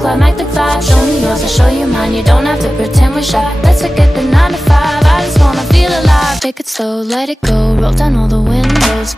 climactic vibe. Show me yours, I'll show you mine. You don't have to pretend we're shy. Let's forget the nine to five. I just wanna feel alive. Take it slow, let it go. Roll down all the windows.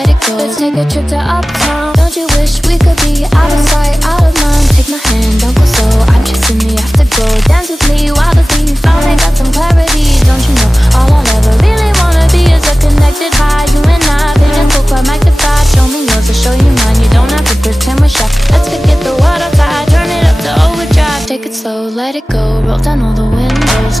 Trip to uptown. Don't you wish we could be out of sight, out of mind? Take my hand, don't go slow. I'm chasing the afterglow. Dance with me while the beat finally got some clarity. Don't you know all I'll ever really wanna be is a connected high. You and I, pinnacle, quite magnified. Show me yours, I'll show you mine. You don't have to pretend we're shy. Let's forget the world outside, turn it up to overdrive. Take it slow, let it go. Roll down all the windows.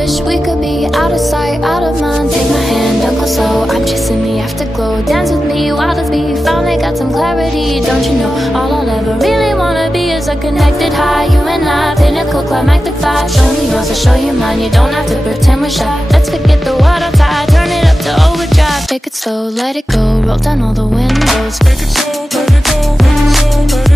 Wish we could be out of sight, out of mind? Take my hand, don't go slow. I'm chasing the afterglow. Dance with me while the beat finally got some clarity. Don't you know all I'll ever really wanna be is a connected high. You and I, pinnacle, climactic vibe. Show me yours, I'll show you mine. You don't have to pretend we're shy. Let's forget the world outside, turn it up to overdrive. Take it slow, let it go. Roll down all the windows. Show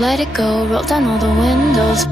let it go. Roll down all the windows.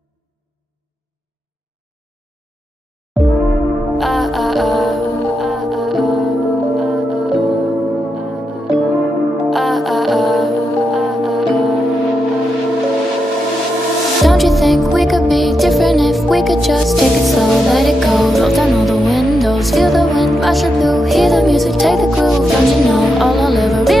Don't you think we could be different if we could just take it slow, let it go, roll down all the windows, feel the wind rushing through, hear the music, take the groove. Don't you know all I'll ever be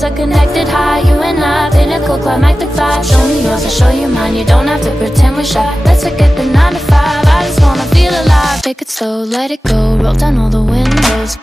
is a connected high. You and I, pinnacle, climactic vibe. Show me yours, I'll show you mine. You don't have to pretend we're shy. Let's forget the nine to five. I just wanna feel alive. Take it slow, let it go, roll down all the windows.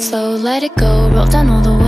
Slow, let it go. Roll down all the windows.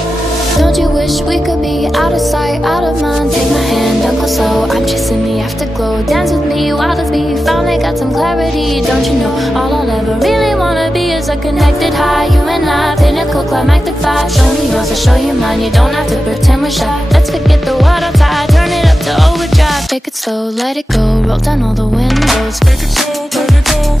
Afterglow. Dance with me while the beat finally got some clarity. Don't you know all I'll ever really wanna be is a connected high. You and I, pinnacle, climactic vibe. Show me yours, I'll show you mine. You don't have to pretend we're shy. Let's forget the world outside, turn it up to overdrive. Take it slow, let it go, roll down all the windows. Take it slow, let it go,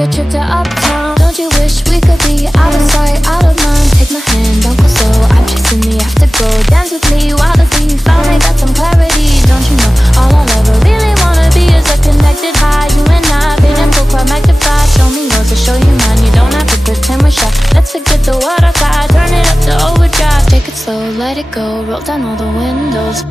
a trip to uptown. Don't you wish we could be out of sight, out of mind? Take my hand, don't go slow, I'm chasing the afterglow. Dance with me while the thief, finally got some clarity. Don't you know, all I'll ever really wanna be is a connected high? You and I, pinnacle quite magnified. Show me yours, I'll show you mine, you don't have to pretend we're shy. Let's forget the water guy, turn it up to overdrive. Take it slow, let it go, roll down all the windows.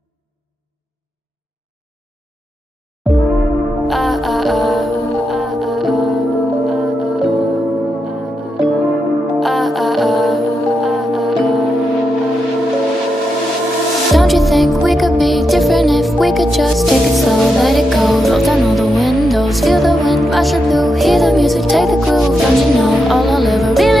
Rushing through Hear the music, take it slow, let it go, Roll down all the windows, feel the wind rush through. Hear the music, take the groove Don't you know all I'll ever really